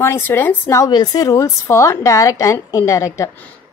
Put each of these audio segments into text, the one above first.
Morning students. Now we'll see rules for direct and indirect.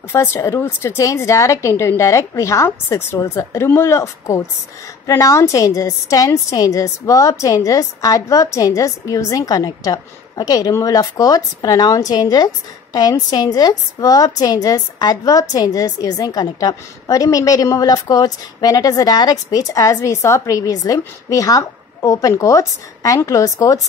First, rules to change direct into indirect. We have six rules. Removal of quotes, pronoun changes, tense changes, verb changes, adverb changes using connector. Okay, removal of quotes, pronoun changes, tense changes, verb changes, adverb changes using connector. What do you mean by removal of quotes? When it is a direct speech, as we saw previously, we have open quotes and close quotes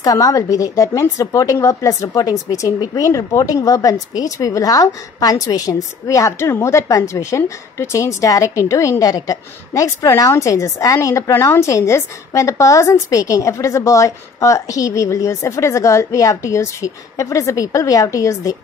comma will be there that means reporting verb plus reporting speech. In between reporting verb and speech we will have punctuations. We have to remove that punctuation to change direct into indirect. Next pronoun changes. And in the pronoun changes when the person speaking if it is a boy or he we will use. If it is a girl we have to use she. If it is a people we have to use they.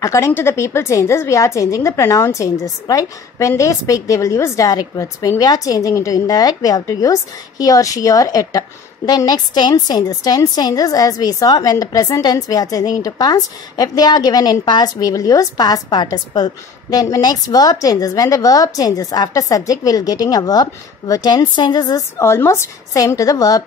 According to the people changes we are changing the pronoun changes right? When they speak they will use direct words. When we are changing into indirect we have to use he or she or it then next tense changes. Tense changes as we saw when the present tense we are changing into past. If they are given in past we will use past participle. Then the next verb changes. When the verb changes after subject we will getting a verb. The tense changes is almost same to the verb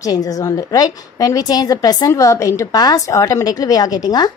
changes only right? When we change the present verb into past automatically we are getting a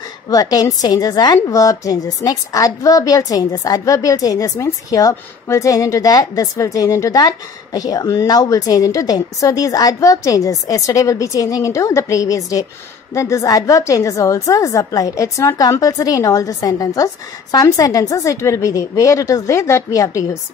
tense changes and verb changes. Next adverbial changes. Adverbial changes means here will change into that this will change into that here mm, now will change into then. So these adverb changes yesterday will be changing into the previous day. Then this adverb changes also is applied. It's not compulsory in all the sentences. Some sentences it will be there. Where it is there that we have to use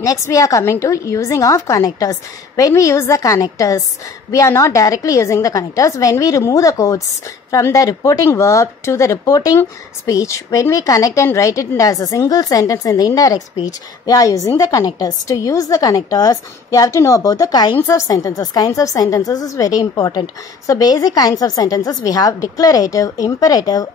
Next, we are coming to using of connectors. When we use the connectors, we are not directly using the connectors. When we remove the quotes from the reporting verb to the reporting speech, when we connect and write it as a single sentence in the indirect speech, we are using the connectors. To use the connectors, we have to know about the kinds of sentences. Kinds of sentences is very important. So, basic kinds of sentences, we have declarative, imperative,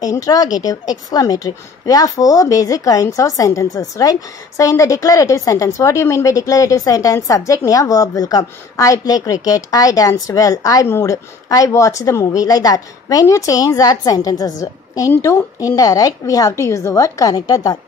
interrogative, exclamatory. We have four basic kinds of sentences, right? So, in the declarative sentence, what what do you mean by declarative sentence? Subject near verb will come. I play cricket. I danced well. I moved. I watched the movie. Like that. When you change that sentences into indirect, we have to use the word connector that.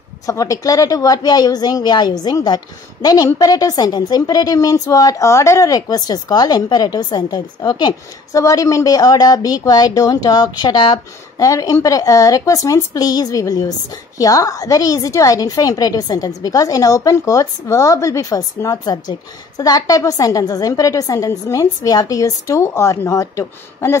So for declarative, what we are using? We are using that. Then imperative sentence. Imperative means what? Order or request is called imperative sentence. Okay. So what do you mean by order? Be quiet, don't talk, shut up. Uh, request means please we will use. Here, very easy to identify imperative sentence because in open quotes, verb will be first, not subject. So that type of sentences, imperative sentence means we have to use to or not to. When the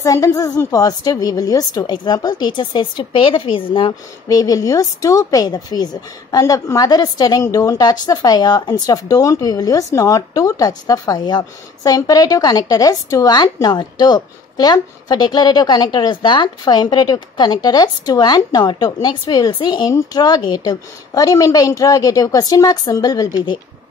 sentence is in positive, we will use to. Example, teacher says to pay the fees now, we will use to pay the fees. When the mother is telling don't touch the fire, instead of don't, we will use not to touch the fire. So imperative connector is to and not to. Clear? For declarative connector is that. For imperative connector is to and not to. Next we will see interrogative. What do you mean by interrogative? Question mark symbol will be there.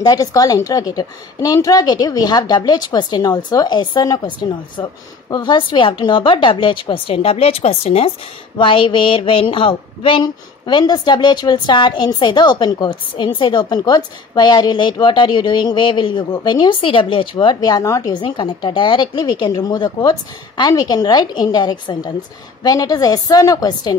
That is called interrogative. In interrogative, we have WH question also, yes or no question also. Well, first, we have to know about WH question. WH question is why, where, when, how. When when this WH will start inside the open quotes. Inside the open quotes, why are you late? What are you doing? Where will you go? When you see WH word, we are not using connector. Directly, we can remove the quotes and we can write indirect sentence. When it is yes or no question,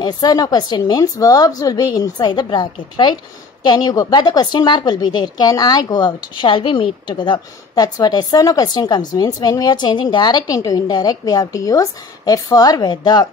yes or no question means verbs will be inside the bracket, right? Can you go? But the question mark will be there. Can I go out? Shall we meet together? That's what yes or no question comes means. When we are changing direct into indirect, we have to use F for whether.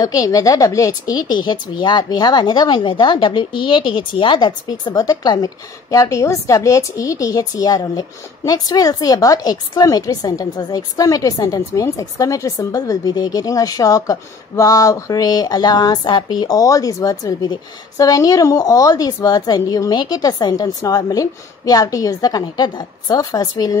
Okay, whether W-H-E-T-H-V-R. We have another one whether W-E-A-T-H-E-R that speaks about the climate. We have to use W-H-E-T-H-E-R only. Next we will see about exclamatory sentences. Exclamatory sentence means exclamatory symbol will be there. Getting a shock, wow, hooray, alas, happy, all these words will be there. So when you remove all these words and you make it a sentence normally, we have to use the connector that. So first we will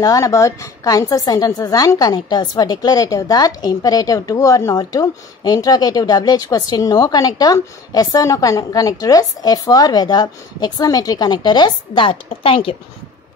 learn about kinds of sentences and connectors. For declarative that, imperative to or not to, interrogative WH question no connector, yes or no connector is F or whether, exclamatory connector is that. Thank you.